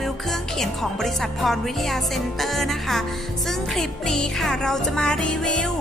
รื่องเขียนของบริษัทพรวิทยาเซ็นเตอร์นะคะ ซึ่งคลิปนี้ค่ะเราจะมารีวิว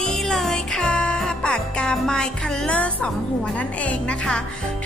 นี่เลยค่ะ ปากกา My Color 2 หัวนั่นเองนะคะ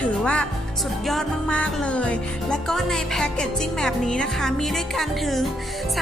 ถือว่าสุดยอดมาก ๆ เลย และก็ในแพ็กเกจจิ้งแบบนี้นะคะ มีด้วยกันถึง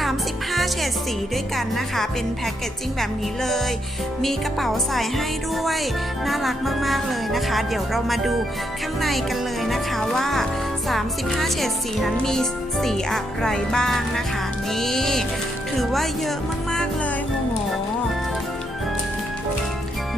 35 เฉดสีด้วยกันนะคะ เป็นแพ็กเกจจิ้งแบบนี้เลย มีกระเป๋าใส่ให้ด้วย น่ารักมาก ๆ เลยนะคะ เดี๋ยวเรามาดูข้างในกันเลยนะคะว่า 35 เฉดสีนั้นมีสีอะไรบ้างนะคะ นี่ ถือว่าเยอะมาก ๆ เลยโอ้โห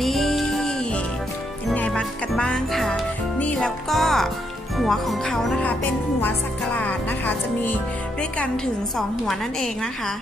นี่เป็นไงบ้างกันบ้างคะนี่แล้วก็หัวของเขานะคะเป็นหัวสักหลาดนะคะ จะมีด้วยกันถึง 2 หัวนั่นเองนะคะ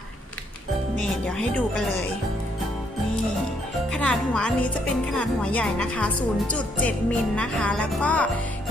นี่เดี๋ยวให้ดูกันเลยนี่ขนาดหัวอันนี้จะเป็นขนาดหัวใหญ่นะคะ 0.7 มิลนะคะ แล้วก็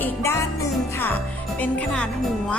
อีกด้านหนึ่งค่ะ เป็นขนาดหัว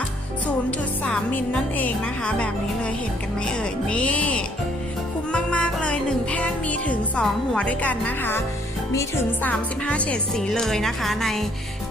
0.3 มิลนั่นเองนะคะ แบบนี้เลยเห็นกันไหมเอ่ย นี่ คุ้มมากๆเลย 1 แท่งมีถึง 2 หัวด้วยกันนะคะ มีถึง 35 เฉดสีเลยนะคะ ใน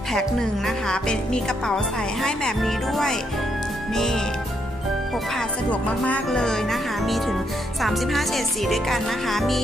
แพ็คหนึ่งนะคะ เป็นมีกระเป๋าใส่ให้แบบนี้ด้วย นี่พกพาสะดวกมากๆเลยนะคะ มีถึง 35 เฉดสีด้วยกันนะคะ มี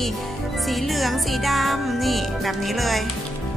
สีเหลือง สีดำนี่แบบนี้เลย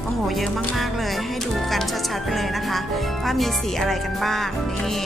โอ้โหเยอะมากๆเลยให้ดูกันชัดๆไปเลยนะคะ ว่ามีสีอะไรกันบ้างนี่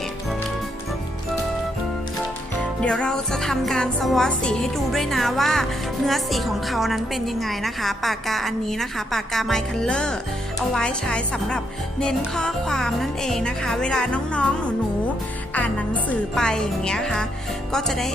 เดี๋ยวเราจะทำการสวอตสีให้ดูด้วยนะว่าเนื้อสีของเขานั้นเป็นยังไงนะคะ ปากกาอันนี้นะคะ ปากกา My Color เอาไว้ใช้สำหรับเน้นข้อความนั่นเองนะคะ เวลาน้องๆ หนูๆ อ่านหนังสือไปอย่างเงี้ยค่ะก็จะได้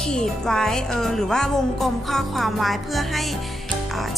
ขีดไว้เออหรือว่าวงกลมข้อความไว้เพื่อให้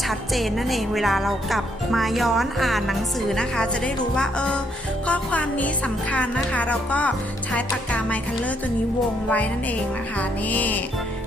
ชัดเจนนั่นเองเวลาเรากลับมาย้อนอ่านหนังสือนะคะ จะได้รู้ว่าเออข้อความนี้สำคัญนะคะ เราก็ใช้ปากกา My Color ตัวนี้วงไว้นั่นเองนะคะนี่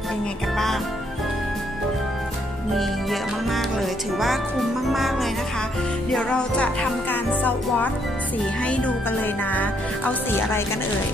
เป็นไงกันบ้างมีเยอะมาก ๆ เลย ถือว่าคุ้มมาก ๆ เลยนะคะ เดี๋ยวเราจะทำการสวอตสีให้ดูกันเลยนะ เอาสีอะไรกันเอ่ย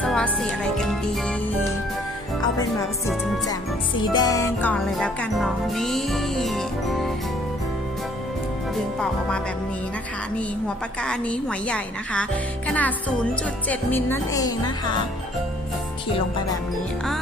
สวอตสีอะไรกันดี เอาเป็นแบบสีแจ่มๆสีแดงก่อนเลยแล้วกันเน้องนี่ดึงปอกออกมาแบบนี้นะคะ นี่หัวปากกาอันนี้หัวใหญ่นะคะ ขนาด 0.7 มิลนั่นเองนะคะขีดลงไปแบบนี้อ่า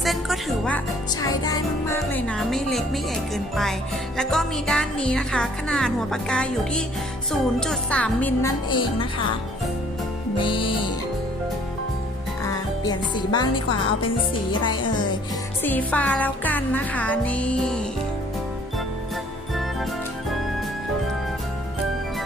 เส้นก็ถือว่าใช้ได้มากๆเลยนะ ไม่เล็กไม่ใหญ่เกินไป แล้วก็มีด้านนี้นะคะ ขนาดหัวปากกาอยู่ที่ 0.3 มิลนั่นเองนะคะ นี่ ลี่ยนสีบ้างดีกว่า เอาเป็นสีอะไรเอ่ย สีฟ้าแล้วกันนะคะนี่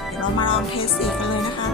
เดี๋ยวเรามาลองเทสสีกันเลยนะคะ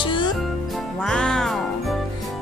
ชื่อว้าว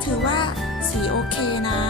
ถือว่าสีโอเคนะ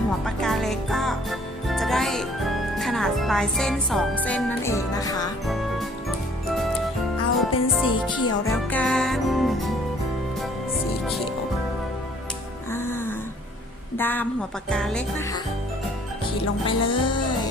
หัวปากกาเล็กก็จะได้ขนาดปลายเส้น 2 เส้นนั่นเองนะคะ เอาเป็นสีเขียวแล้วกัน ด้ามหัวปากกาเล็กนะคะ ขีดลงไปเลย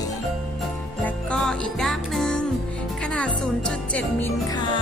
แล้วก็อีกด้ามหนึ่งขนาด 0.7 มิลค่ะ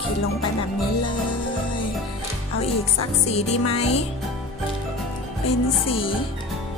ขีดลงไปแบบนี้เลย เอาอีกสักสีดีไหม เป็นสี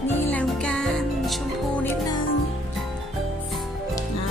นี่แล้วกันชมพูนิดนึงอ่า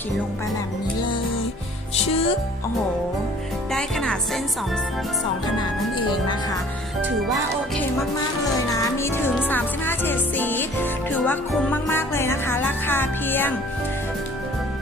ขีดลงไปแบบนี้เลยชื่อโอ้โห ได้ขนาดเส้น 2 2 ขนาดนั่นเองนะคะ ถือว่าโอเคมากๆเลยนะ มีถึง 35 เฉดสี ถือว่าคุ้มมากๆเลยนะคะ ราคาเพียง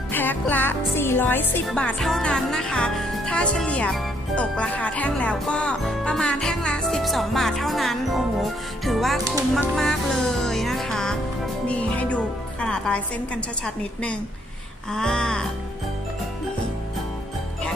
แพ็คละ 410 บาทเท่านั้นนะคะ ถ้าเฉลี่ยตกราคาแท่งแล้วก็ประมาณแท่งละ 12 บาทเท่านั้น โอ้โห ถือว่าคุ้มมากๆเลยนะคะ นี่ให้ดูขนาดลายเส้นกันชัดๆนิดนึง อ่า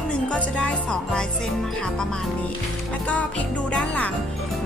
หนึ่งก็จะได้ 2 ลายเส้นนะคะประมาณนี้ แล้วก็พลิกดูด้านหลัง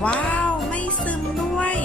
ว้าว ไม่ซึมด้วย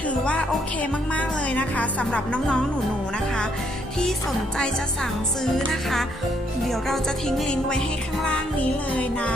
ถือว่าโอเคมากๆเลยนะคะสำหรับน้องๆ หนูๆนะคะ ที่สนใจจะสั่งซื้อนะคะ เดี๋ยวเราจะทิ้งลิงก์ไว้ให้ข้างล่างนี้เลยนะ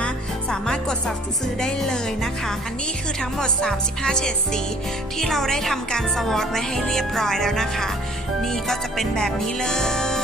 สามารถกดสั่งซื้อได้เลยนะคะ อันนี้คือทั้งหมด 35 เฉดสี ที่เราได้ทำการสวอตไว้ให้เรียบร้อยแล้วนะคะ นี่ก็จะเป็นแบบนี้เลย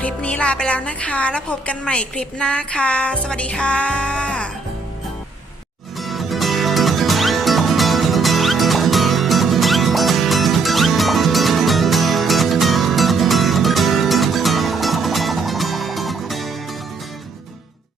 คลิปนี้ลาไปแล้วนะคะ แล้วพบกันใหม่คลิปหน้าค่ะ สวัสดีค่ะ